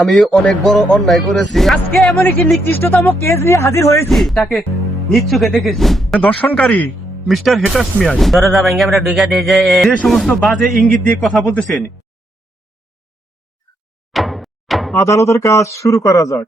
আমি অনেক বড় অন্যায় করেছি। আজকে এমন একটি নিকৃষ্টতম কেস নিয়ে হাজির হয়েছি। তাকে নিচ্ছুকে দেখেছি। দর্শনকারী মিস্টার হেটার্স মিয়াই। দরজা ভেঙে আমরা ঢুকে দিই যে যে সমস্ত বাজে ইঙ্গিত দিয়ে কথা বলতেছেন। আদালতের কাজ শুরু করা যাক।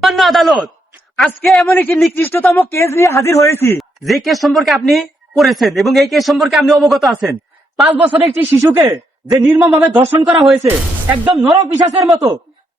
সামান্য আদালত আজকে এমন একটি নিকৃষ্টতম কেস নিয়ে হাজির হয়েছি। যে কেস সম্পর্কে আপনি করেছেন এবং এই কেস সম্পর্কে আপনি অবগত আছেন। পাঁচ বছরের একটি শিশুকে যে নির্মম ভাবে দর্শন করা হয়েছে একদম নর পিসাসের মতো।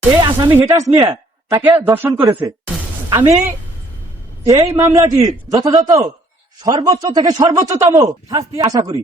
এই আসামি হেটার্স নিয়ে তাকে দর্শন করেছে। আমি এই মামলাটির যথাযথ সর্বোচ্চ থেকে সর্বোচ্চতম শাস্তি আশা করি।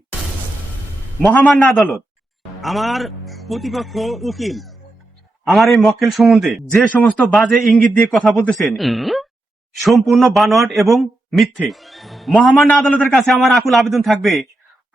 মহামান্য আদালত আমার প্রতিপক্ষ উকিল আমার এই মক্কেল সম্বন্ধে যে সমস্ত বাজে ইঙ্গিত দিয়ে কথা বলতেছেন সম্পূর্ণ বানোয়াট এবং মিথ্যে। মহামান্য আদালতের কাছে আমার আকুল আবেদন থাকবে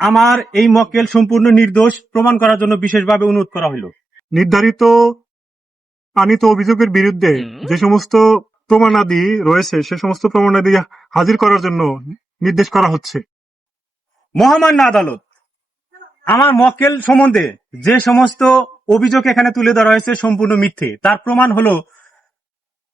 আমার এই মক্কেল সম্পূর্ণ নির্দোষ প্রমাণ করার জন্য বিশেষভাবে অনুরোধ করা হলো নির্ধারিত আনিত অভিযোগের বিরুদ্ধে যে সমস্ত প্রমাণাদি রয়েছে সে সমস্ত প্রমাণাদি হাজির করার জন্য নির্দেশ করা হচ্ছে। মহামান্য আদালত আমার মক্কেল সম্বন্ধে যে সমস্ত অভিযোগ এখানে তুলে ধরা হয়েছে সম্পূর্ণ মিথ্যে। তার প্রমাণ হলো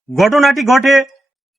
ঘটনাটি ঘটে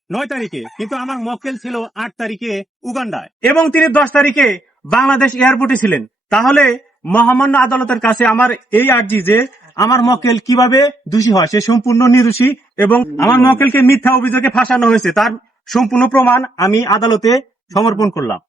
নয় তারিখে কিন্তু আমার মক্কেল ছিল আট তারিখে উগান্ডায় এবং তিনি দশ তারিখে বাংলাদেশ এয়ারপোর্টে ছিলেন। তাহলে মহামান্য আদালতের কাছে আমার এই আর্জি যে আমার মক্কেল কীভাবে দোষী হয় সে সম্পূর্ণ নির্দোষী এবং আমার মক্কেলকে মিথ্যা অভিযোগে ফাঁসানো হয়েছে তার সম্পূর্ণ প্রমাণ আমি আদালতে সমর্পণ করলাম।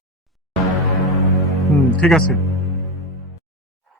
ঠিক আছে।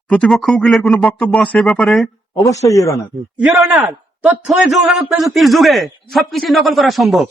প্রতিপক্ষ উকিলের কোনো বক্তব্য আছে এ ব্যাপারে? অবশ্যই ইউর অনার ইউর অনার তথ্য যোগাযোগ প্রযুক্তির যুগে সবকিছু নকল করা সম্ভব।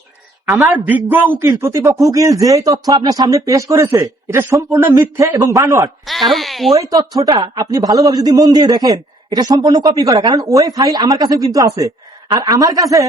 আমার বিজ্ঞ উকিল প্রতিপক্ষ উকিল যে তথ্য আপনার সামনে পেশ করেছে এটা সম্পূর্ণ মিথ্যে এবং বানোয়াট। কারণ ওই তথ্যটা আপনি ভালোভাবে যদি মন দিয়ে দেখেন এটা সম্পূর্ণ কপি করা। কারণ ওই ফাইল আমার কাছেও কিন্তু আছে। আর আমার কাছে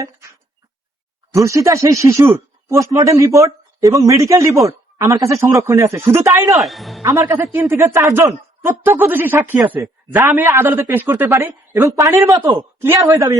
ধর্ষিতা সেই শিশুর পোস্টমর্টেম রিপোর্ট এবং মেডিকেল রিপোর্ট আমার কাছে সংরক্ষণে আছে। শুধু তাই নয় আমার কাছে তিন থেকে চারজন প্রত্যক্ষদর্শী সাক্ষী আছে যা আমি আদালতে পেশ করতে পারি এবং পানির মতো ক্লিয়ার হয়ে যাবে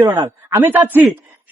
আমি চাচ্ছি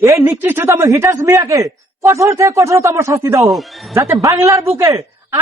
এই নিকৃষ্টতম হিটার্স মিয়াকে কঠোর থেকে কঠোরতম শাস্তি দেওয়া হোক, যাতে বাংলার বুকে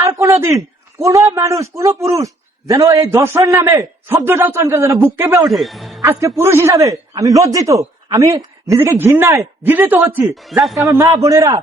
আর কোনোদিন কোন মানুষ, কোন পুরুষ যেন এই দর্শন নামে শব্দটা উচ্চারণ করে যেন বুক কেঁপে ওঠে। আজকে পুরুষ হিসাবে আমি লজ্জিত, আমি নিজেকে ঘৃণায় ঘৃণিত হচ্ছি যে আজকে আমার মা বোনেরা,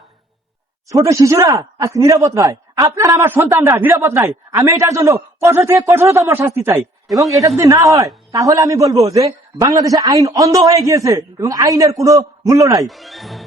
ছোট শিশুরা আজকে নিরাপদ নয়। আপনার আমার সন্তানরা নিরাপদ নাই। আমি এটার জন্য কঠোর থেকে কঠোরতম শাস্তি চাই। এবং এটা যদি না হয়, তাহলে আমি বলব যে বাংলাদেশে আইন অন্ধ হয়ে গিয়েছে এবং আইনের কোনো মূল্য নাই।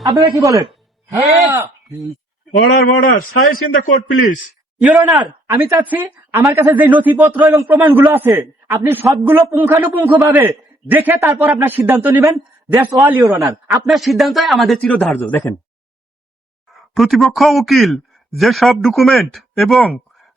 আপনারা কি বলেন? Order order size in the court please your honour আমি চাচ্ছি আমার কাছে যে নথিপত্র এবং প্রমাণগুলো আছে আপনি সবগুলো পুঙ্খানুপুঙ্খ ভাবে দেখে তারপর আপনার সিদ্ধান্ত নেবেন। দ্যাটস অল ইউর অনার আপনার সিদ্ধান্তই আমাদের চিরধার্য। দেখেন। প্রতিপক্ষ উকিল যে সব ডকুমেন্ট এবং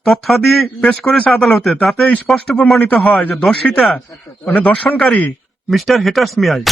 তথ্যাদি পেশ করেছে আদালতে তাতে স্পষ্ট প্রমাণিত হয় যে দর্শিতা মানে দর্শনকারী মিস্টার হেটার্স মিয়াই।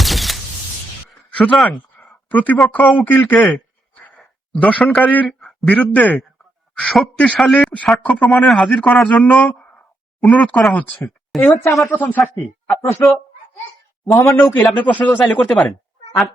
সুতরাং প্রতিপক্ষ উকিলকে দর্শনকারীর বিরুদ্ধে শক্তিশালী সাক্ষ্য প্রমাণে হাজির করার জন্য অনুরোধ করা হচ্ছে। এই হচ্ছে আমার প্রথম সাক্ষী। প্রশ্ন মহামান্য উকিল আপনি প্রশ্ন চাইলে করতে পারেন। আর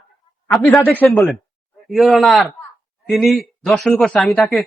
আপনি যা দেখছেন বলেন। অনার তিনি দর্শন করছে আমি তাকে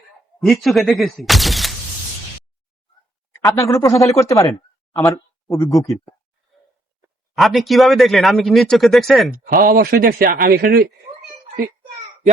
নিচ্ছুকে দেখেছি। আপনার কোনো প্রশ্ন তাহলে করতে পারেন আমার অভিজ্ঞ উকিল। আপনি কীভাবে দেখলেন? আমি কি নিজ চোখে দেখছেন? হ্যাঁ অবশ্যই দেখছি। আমি এখানে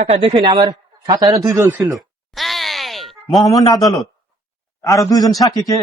একা দেখিনি আমার সাথে আরও দুইজন ছিল। মহামান্য আদালত। আরও দুইজন সাক্ষীকে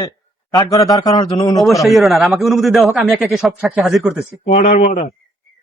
কাঠগড়ে দাঁড় করানোর জন্য অবশ্যই আমাকে অনুমতি দেওয়া হোক আমি একে একে সব সাক্ষী হাজির করতেছি। Order order.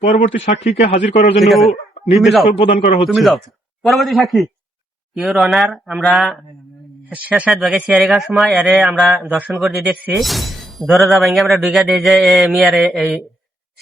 পরবর্তী সাক্ষীকে হাজির করার জন্য নির্দেশ প্রদান করা হচ্ছে। তুমি যাও। পরবর্তী সাক্ষী। ইউর অনার আমরা শেষাত ভাগে চেয়ারিঘার সময় এরে আমরা দর্শন করতে দেখছি দরজা ভেঙে আমরা ঢুকে দিই যে মিয়ারে এই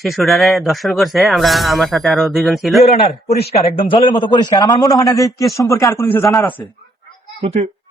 শিশুটারে দর্শন করছে আমরা আমার সাথে আরও দুইজন ছিল। অনার পরিষ্কার একদম জলের মতো পরিষ্কার। আমার মনে হয় না যে কেস সম্পর্কে আর কোনো কিছু জানার আছে।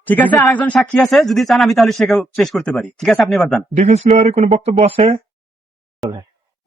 ঠিক আছে আর একজন সাক্ষী আছে যদি চান আমি তাহলে সেকেও শেষ করতে পারি। ঠিক আছে আপনি এবার যান। ডিফেন্স লয়ারের কোনো বক্তব্য আছে?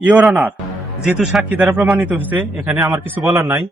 ইওর অনার যেহেতু সাক্ষী দ্বারা প্রমাণিত হয়েছে এখানে আমার কিছু বলার নাই।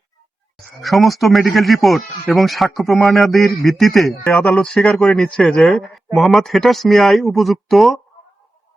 সমস্ত মেডিকেল রিপোর্ট এবং সাক্ষ্য প্রমাণাদির ভিত্তিতে আদালত স্বীকার করে নিচ্ছে যে মোহাম্মদ হেটার্স মিয়াই উপযুক্ত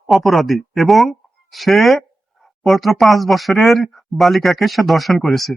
অপরাধী এবং সে মাত্র পাঁচ বছরের বালিকাকে সে ধর্ষণ করেছে।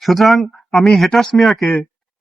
সুতরাং আমি হেটার্স মিয়াকে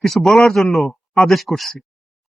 কিছু বলার জন্য আদেশ করছি।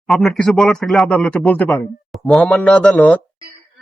আপনার কিছু বলার থাকলে আদালতে বলতে পারেন। মহামান্য আদালত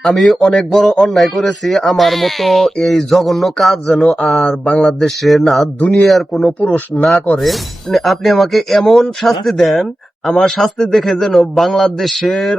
আমি অনেক বড় অন্যায় করেছি। আমার মতো এই জঘন্য কাজ যেন আর বাংলাদেশে না দুনিয়ার কোনো পুরুষ না করে। মানে আপনি আমাকে এমন শাস্তি দেন আমার শাস্তি দেখে যেন বাংলাদেশের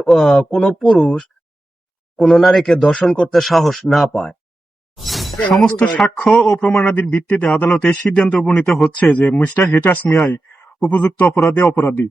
কোনো পুরুষ কোনো নারীকে দর্শন করতে সাহস না পায়। সমস্ত সাক্ষ্য ও প্রমাণাদির ভিত্তিতে আদালতে সিদ্ধান্ত উপনীত হচ্ছে যে মিস্টার হেটাস মিয়াই উপযুক্ত অপরাধে অপরাধী।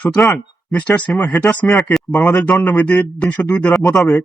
সুতরাং মিস্টার হেটাস মিয়াকে বাংলাদেশ দণ্ডবিধি তিনশো দুই মোতাবেক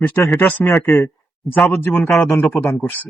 মিস্টার হেটাস মিয়াকে যাবজ্জীবন কারাদণ্ড প্রদান করছে।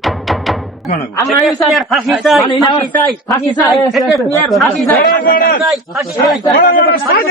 আমরা এই ফাঁসি চাই ফাঁসি চাই ফাঁসি চাই। হেটেস ফাঁসি চাই ফাঁসি চাই ফাঁসি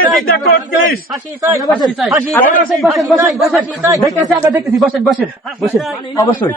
চাই। ফাঁসি চাই ফাঁসি চাই ফাঁসি চাই ফাঁসি চাই। দেখতেছি আমরা দেখতেছি বসেন বসেন বসেন। অবশ্যই।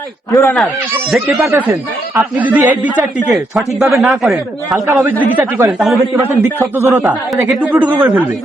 দেখতে পারতেছেন? আপনি যদি এই বিচারটিকে সঠিকভাবে না করেন হালকাভাবে যদি বিচারটি করেন তাহলে দেখতে পাচ্ছেন বিক্ষুব্ধ জনতা দেখে টুকরো টুকরো করে ফেলবে।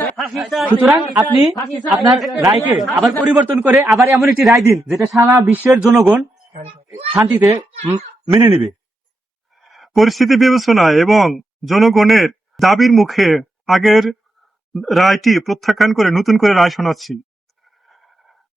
সুতরাং আপনি আপনার রায়কে আবার পরিবর্তন করে আবার এমন একটি রায় দিন যেটা সারা বিশ্বের জনগণ শান্তিতে মেনে নিবে। পরিস্থিতি বিবেচনায় এবং জনগণের দাবির মুখে আগের রায়টি প্রত্যাখ্যান করে নতুন করে রায় শোনাচ্ছি।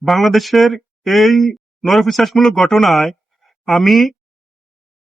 বাংলাদেশের এই নরপিশ্বাসমূলক ঘটনায় আমি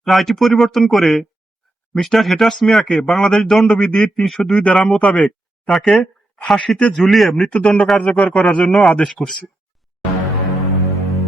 রায়টি পরিবর্তন করে মিস্টার হেটার্স মিয়াকে বাংলাদেশ দণ্ডবিধির তিনশো দুই ধারা মোতাবেক তাকে ফাঁসিতে ঝুলিয়ে মৃত্যুদণ্ড কার্যকর করার জন্য আদেশ করছি।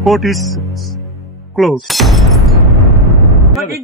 কোর্ট ইজ ক্লোজ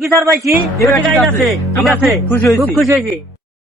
বিচার পাইছি ঠিক আছে। আছে আমরা আছে খুশি হয়েছি। খুব খুশি হয়েছি